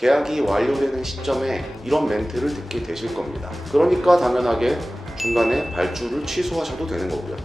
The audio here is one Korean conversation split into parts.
계약이 완료되는 시점에 이런 멘트를 듣게 되실 겁니다. 그러니까 당연하게 중간에 발주를 취소하셔도 되는 거고요.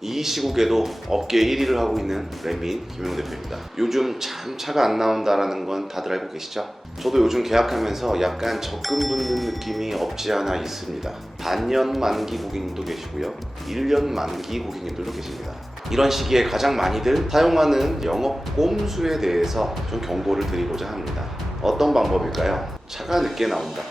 이 시국에도 업계 1위를 하고 있는 레민 김용 대표입니다. 요즘 참 차가 안 나온다라는 건 다들 알고 계시죠? 저도 요즘 계약하면서 약간 적금 붙는 느낌이 없지 않아 있습니다. 반년 만기 고객님도 계시고요. 1년 만기 고객님들도 계십니다. 이런 시기에 가장 많이들 사용하는 영업 꼼수에 대해서 좀 경고를 드리고자 합니다. 어떤 방법일까요? 차가 늦게 나온다.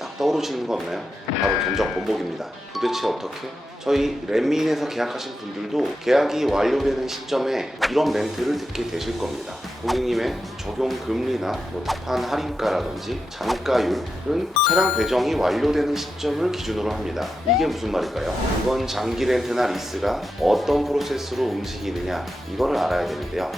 딱 떠오르시는 거 없나요? 바로 견적 번복입니다. 도대체 어떻게? 저희 랜민에서 계약하신 분들도 계약이 완료되는 시점에 이런 멘트를 듣게 되실 겁니다. 고객님의 적용 금리나 뭐 특판 할인가라든지 잔가율은 차량 배정이 완료되는 시점을 기준으로 합니다. 이게 무슨 말일까요? 이건 장기 렌트나 리스가 어떤 프로세스로 움직이느냐 이거를 알아야 되는데요.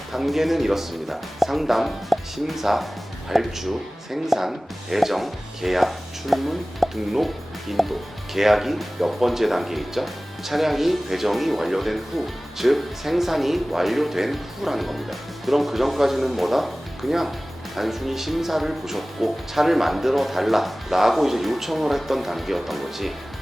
단계는 이렇습니다. 상담, 심사, 발주, 생산, 배정, 계약, 출문, 등록, 인도. 계약이 몇 번째 단계에 있죠? 차량이 배정이 완료된 후, 즉 생산이 완료된 후라는 겁니다. 그럼 그 전까지는 뭐다? 그냥 단순히 심사를 보셨고 차를 만들어 달라라고 이제 요청을 했던 단계였던 거지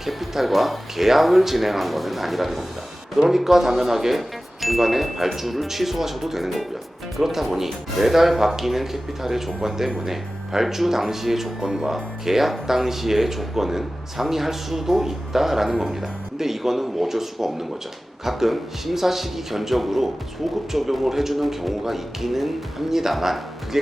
캐피탈과 계약을 진행한 것은 아니라는 겁니다. 그러니까 당연하게 중간에 발주를 취소하셔도 되는 거고요. 그렇다 보니 매달 바뀌는 캐피탈의 조건 때문에 발주 당시의 조건과 계약 당시의 조건은 상이할 수도 있다라는 겁니다. 근데 이거는 뭐 어쩔 수가 없는 거죠. 가끔 심사 시기 견적으로 소급 적용을 해주는 경우가 있기는 합니다만 그게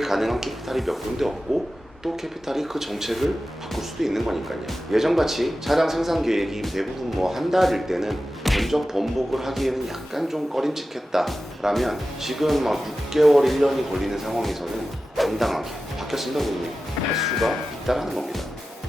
가능한 캐피탈이 몇 군데 없고 또 캐피탈이 그 정책을 바꿀 수도 있는 거니까요. 예전같이 차량 생산 계획이 대부분 뭐 한 달일 때는 견적 번복을 하기에는 약간 좀 꺼림칙했다라면 지금 막 6개월, 1년이 걸리는 상황에서는 당당하게 바뀌었습니다, 고객님. 할 수가 있다라는 겁니다.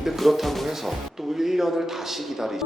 근데 그렇다고 해서 또 1년을 다시 기다리지.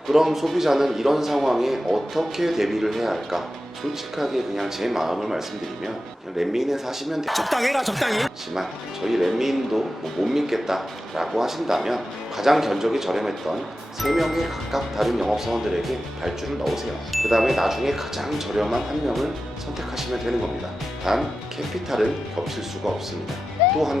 그럼 소비자는 이런 상황에 어떻게 대비를 해야 할까? 솔직하게 그냥 제 마음을 말씀드리면 그냥 랜민에 사시면 돼요. 적당해라 적당히 하지만 저희 랜민도 뭐못 믿겠다라고 하신다면 가장 견적이 저렴했던 3명의 각각 다른 영업사원들에게 발주를 넣으세요. 그 다음에 나중에 가장 저렴한 한 명을 선택하시면 되는 겁니다. 단 캐피탈은 겹칠 수가 없습니다. 또 한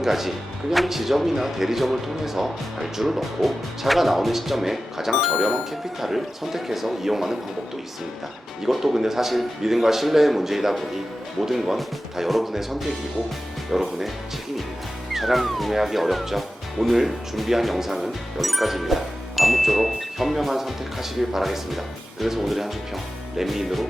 가지 그냥 지점이나 대리점을 통해서 발주를 넣고 차가 나오는 시점에 가장 저렴한 캐피탈을 선택해서 이용하는 방법도 있습니다. 이것도 근데 사실 믿음과 신뢰의 문제이다 보니 모든 건 다 여러분의 선택이고 여러분의 책임입니다. 차량 구매하기 어렵죠? 오늘 준비한 영상은 여기까지입니다. 아무쪼록 현명한 선택하시길 바라겠습니다. 그래서 오늘의 한 주평 랜민으로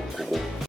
고고